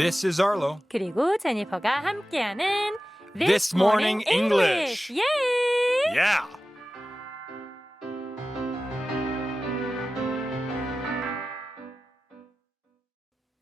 This is Arlo. 그리고 제니퍼가 함께하는 This Morning English. 예! Yeah.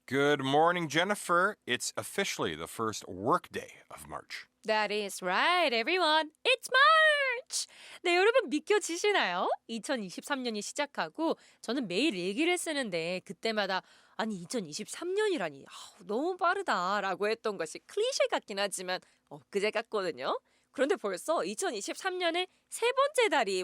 Good morning, Jennifer. It's officially the first workday of March. That is right, everyone. It's March! 네, 여러분 믿겨지시나요? 2023년이 시작하고 저는 매일 일기를 쓰는데 그때마다 아니 2023년이라니 너무 빠르다라고 했던 것이 클리셰 같긴 하지만 엊그제 같거든요. 그런데 벌써 2023년의 세 번째 달이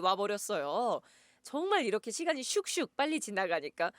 와버렸어요. 정말 이렇게 시간이 슉슉 빨리 지나가니까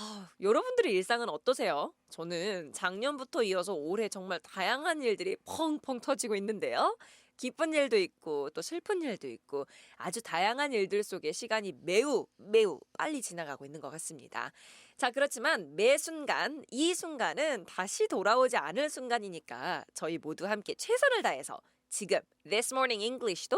아, 여러분들의 일상은 어떠세요? 저는 작년부터 이어서 올해 정말 다양한 일들이 펑펑 터지고 있는데요. 기쁜 일도 있고 또 슬픈 일도 있고 아주 다양한 일들 속에 시간이 매우 매우 빨리 지나가고 있는 것 같습니다. 자, 그렇지만 매 순간 이 순간은 다시 돌아오지 않을 순간이니까 저희 모두 함께 최선을 다해서 지금 This Morning English도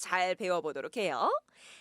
잘 배워보도록 해요.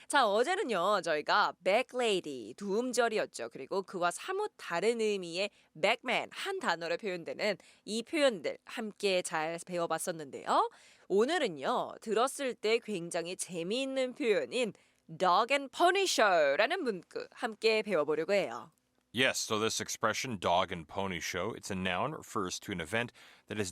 자, 어제는요, 저희가 Backlady, 두 음절이었죠. 그리고 그와 사뭇 다른 의미의 Backman, 한 단어로 표현되는 이 표현들 함께 잘 배워봤었는데요. 오늘은요, 들었을 때 굉장히 재미있는 표현인 Dog and Punisher라는 문구 함께 배워보려고 해요. Yes, so this expression, dog and pony show, it's a noun, refers to an event that is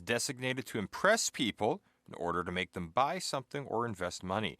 designated to impress people in order to make them buy something or invest money.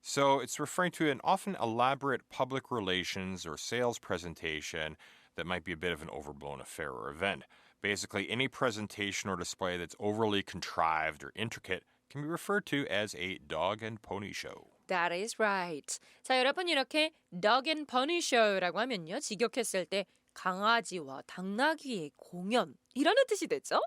So it's referring to an often elaborate public relations or sales presentation that might be a bit of an overblown affair or event. Basically, any presentation or display that's overly contrived or intricate can be referred to as a dog and pony show. That is right. 자, 여러분 이렇게 dog and pony show라고 하면요. 직역했을 때 강아지와 당나귀의 공연이라는 뜻이 되죠.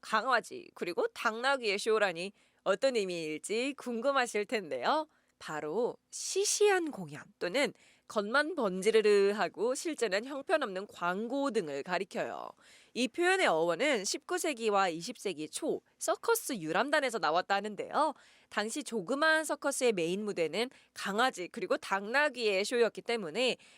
강아지 그리고 당나귀의 쇼라니 어떤 의미일지 궁금하실 텐데요. 바로 시시한 공연 또는 겉만 번지르르 하고 실제는 형편없는 광고 등을 가리켜요. 이 표현의 어원은 19세기와 20세기 초 서커스 유람단에서 나왔다는데요. 당시 조그마한 서커스의 메인 무대는 강아지 그리고 당나귀의 쇼였기 때문에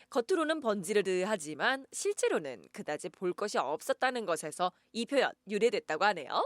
겉으로는 번지르르 하지만 실제로는 그다지 볼 것이 없었다는 것에서 이 표현 유래됐다고 하네요.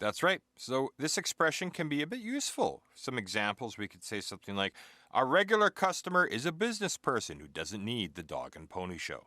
That's right. So this expression can be a bit useful. Some examples we could say something like, Our regular customer is a business person who doesn't need the dog and pony show.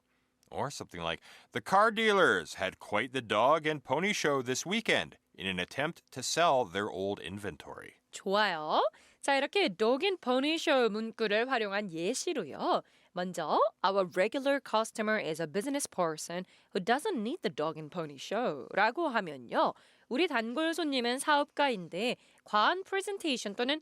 Or something like, The car dealers had quite the dog and pony show this weekend in an attempt to sell their old inventory. 좋아요. 자, 이렇게 dog and pony show 문구를 활용한 예시로요. 먼저, our regular customer is a business person who doesn't need the dog and pony show 라고 하면요. 우리 단골 손님은 사업가인데 과한 프레젠테이션 또는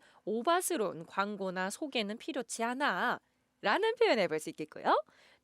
오바스러운 광고나 소개는 필요치 않아. 라는 표현 해볼 수 있겠고요.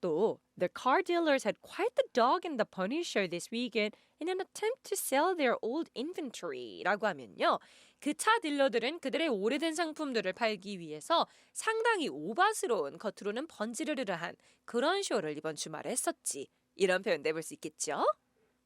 또 The car dealers had quite the dog and the pony show this weekend in an attempt to sell their old inventory 라고 하면요. 그 차 딜러들은 그들의 오래된 상품들을 팔기 위해서 상당히 오바스러운 겉으로는 번지르르한 그런 쇼를 이번 주말에 했었지. 이런 표현 내볼 수 있겠죠?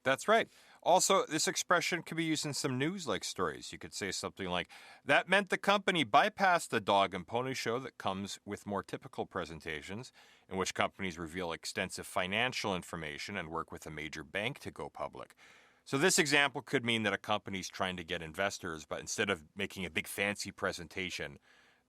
That's right. Also, this expression can be used in some news like stories. You could say something like, That meant the company bypassed the dog and pony show that comes with more typical presentations, in which companies reveal extensive financial information and work with a major bank to go public. So, this example could mean that a company's trying to get investors, but instead of making a big fancy presentation,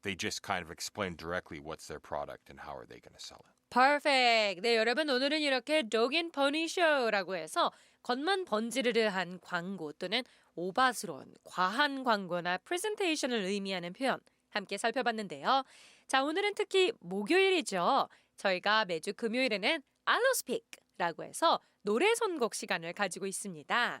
they just kind of explain directly what's their product and how are they going to sell it. Perfect. 네, 여러분 오늘은 이렇게 dog and pony show라고 해서 겉만 번지르르한 광고 또는 오바스러운 과한 광고나 프레젠테이션을 의미하는 표현 함께 살펴봤는데요. 자, 오늘은 특히 목요일이죠. 저희가 매주 금요일에는 알로스픽 라고 해서 노래 선곡 시간을 가지고 있습니다.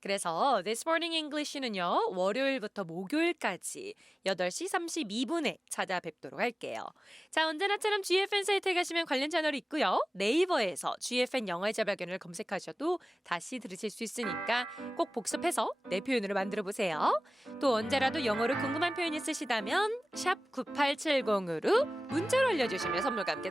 그래서 This Morning English는요. 월요일부터 목요일까지 8시 32분에 찾아뵙도록 할게요. 자, 언제나처럼 GFN 사이트에 가시면 관련 채널이 있고요. 네이버에서 GFN 영어의 자발견을 검색하셔도 다시 들으실 수 있으니까 꼭 복습해서 내 표현으로 만들어 보세요. 또 언제라도 영어로 궁금한 표현 있으시다면 샵 9870으로 문자로 알려주시면 선물과 함께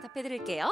답해드릴게요.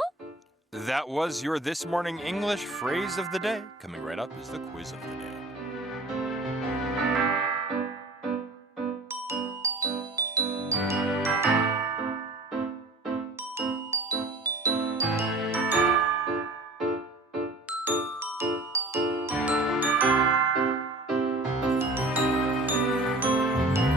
That was your This Morning English phrase of the day. Coming right up is the quiz of the day.